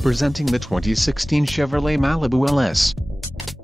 presenting the 2016 Chevrolet Malibu LS.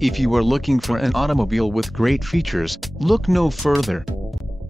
If you are looking for an automobile with great features, look no further.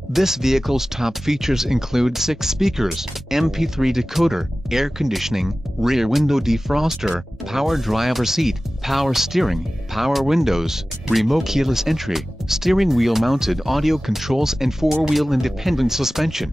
This vehicle's top features include 6 speakers, MP3 decoder, air conditioning, rear window defroster, power driver seat, power steering, power windows, remote keyless entry, steering wheel mounted audio controls and 4-wheel independent suspension.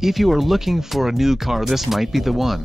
If you are looking for a new car this might be the one.